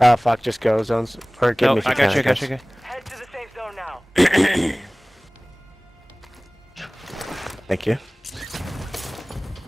Uh, fuck, just go zones. Or give No, me if I you got you, I got you, okay. Head to the safe zone now. Thank you.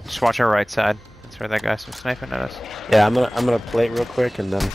Just watch our right side. That's where that guy's sniping at us. Yeah, I'm gonna I'm gonna plate real quick and then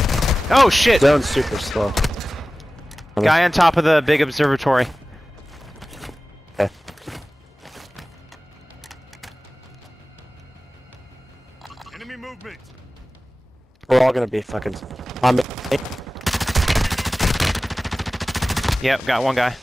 Oh shit! zone's super slow. Guy on top of the big observatory. Okay. Enemy movement. We're all gonna be fucking on the Yep, got one guy.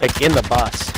like in the bus.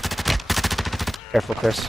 Careful, Chris.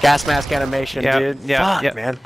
Gas mask animation, Yeah, dude. yeah, Fuck, yeah. man.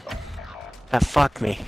That fucked me.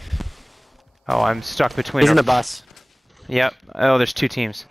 Oh, I'm stuck between. He's in the bus. Yep. Oh, there's two teams.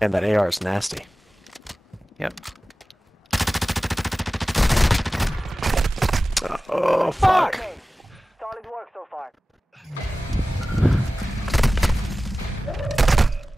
And that AR is nasty. Yep. Oh fuck. Okay. Solid work so far.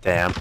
Damn.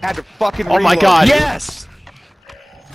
Had to fucking Oh my god. Yes!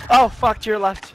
Oh fuck to your left.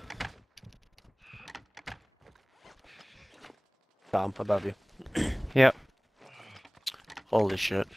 Tom, above you. Yep. Holy shit.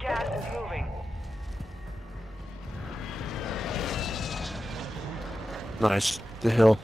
Gas is moving. Nice. The hill.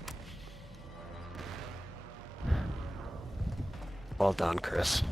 Well done, Chris.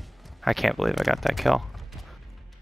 I can't believe I got that kill.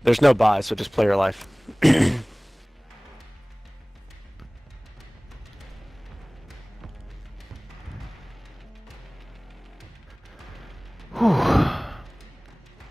There's no buy, so just play your life.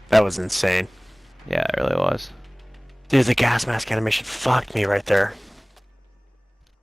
that was insane. Yeah, it really was. Dude, the gas mask animation fucked me right there.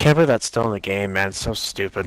Can't believe that's still in the game, man. It's so stupid.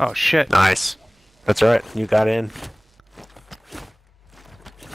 Oh shit. Nice. That's right. You got in.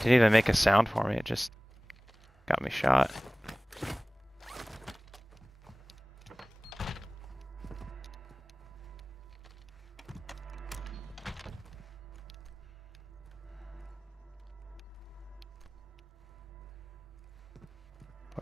Didn't even make a sound for me. It just got me shot.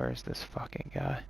Where's this fucking guy?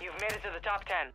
You've made it to the top 10.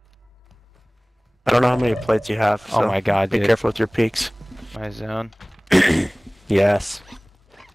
I don't know how many plates you have. Oh my god, Be dude. careful with your peeks. My zone. Yes.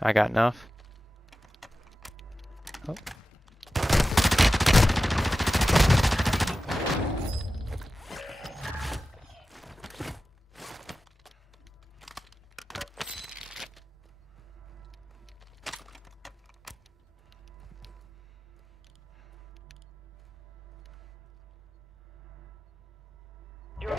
I got enough. Oh.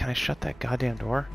Can I shut that goddamn door?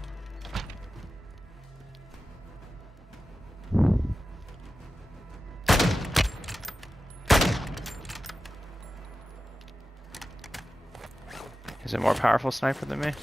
Is it more powerful sniper than me?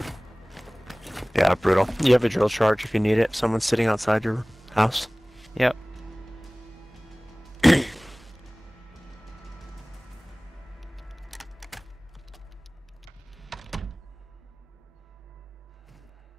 Yeah, brutal. You have a drill charge if you need it. Someone's sitting outside your house. Yep.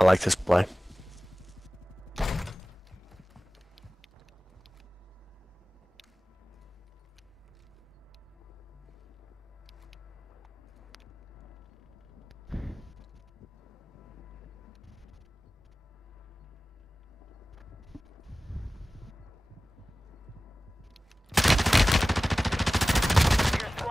I like this play.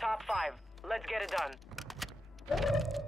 Top 5. Let's get it done.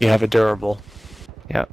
You have a durable. Yep.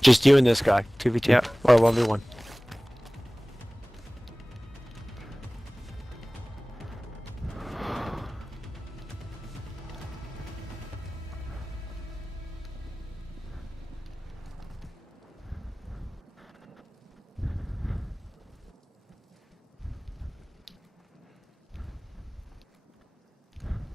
Just you and this guy, 2v2, yep. or 1v1.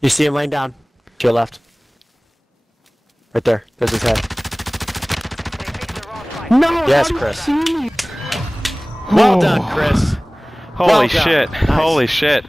You see him laying down. To your left. Right there. There's his head. They picked the wrong fight. No! Yes, Chris. you see? Well oh. done, Chris. Holy Well done. shit! Nice. Holy shit!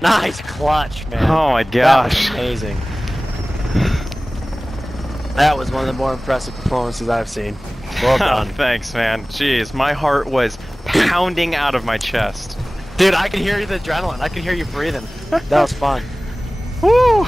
Nice clutch, man. Oh my That was gosh! amazing. That was one of the more impressive performances I've seen. Well Oh, done. thanks, man. Jeez, my heart was pounding out of my chest. Dude, I could hear the adrenaline. I could hear you breathing. That was fun. Woo!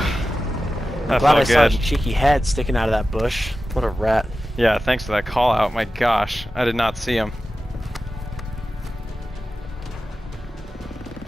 That Glad I saw his good. cheeky head sticking out of that bush. What a rat. Yeah, thanks for that call out. My gosh, I did not see him.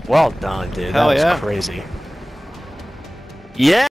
Well done, dude. Hell that was yeah. crazy. Yeah!